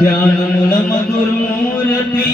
ધ્યાન મૂલમ ગુરુમૂર્તિ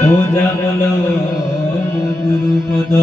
પૂજા મૂલમ ગુરુપદ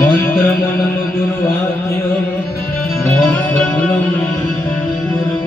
મંત્ર મૂલમ ગુરુવાક્ય મોક્ષ મૂલમ ગુરુ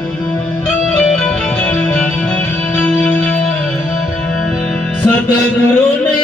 સદગુરુને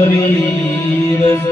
હરી રસ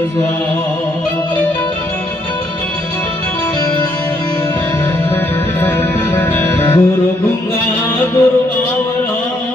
ગુરુ ગુંગા ગુરુ બાવરા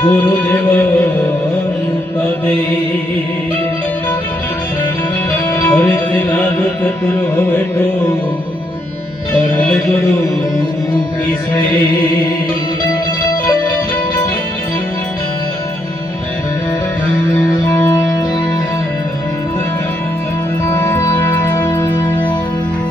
ગુરુદેવ પદે હરે તે હવે તો પરલ ગુરુ કિસે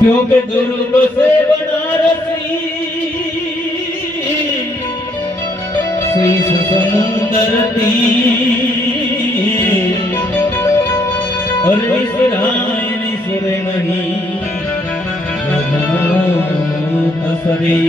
योग दुर्ग से बनारसी शीश समुंदर और विसराय निसर नहीं तसरी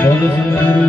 बोल सुंदर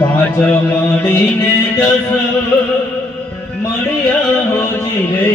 पाच माड़ी ने दस મળ્યા હોજી રે.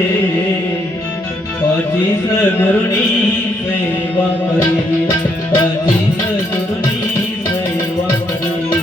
પચીસ ગુરુની સેવા કરી. પચીસ ગુરુની સેવા કરી.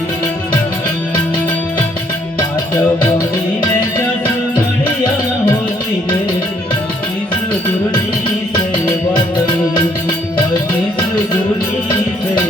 પાછો મળીને જસ મળ્યા હોજી રે. પચીસ ગુરુની સેવા કરી. પચીસ ગુરુની સેવા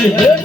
Yeah.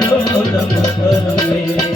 ढोल मकर में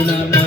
দিলাম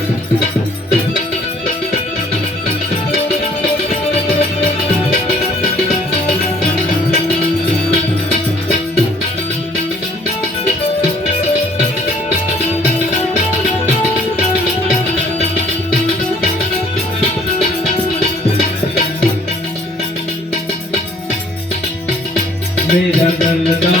मेरे मन का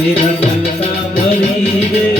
मेरा दिल का भरी रे